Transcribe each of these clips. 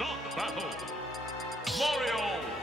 Start battle. Mario.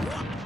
Whoa!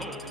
Start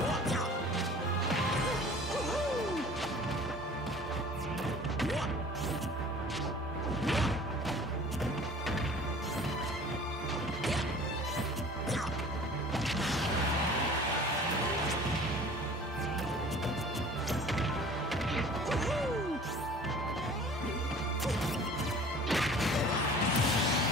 Watch out!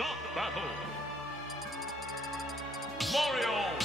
Stop battle! Mario,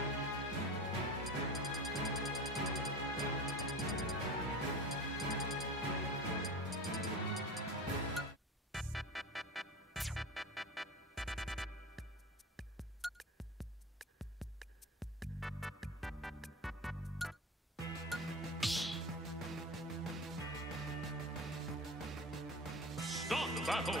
battle!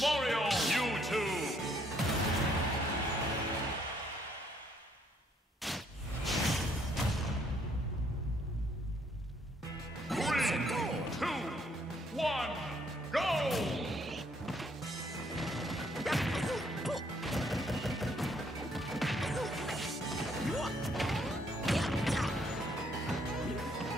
Mario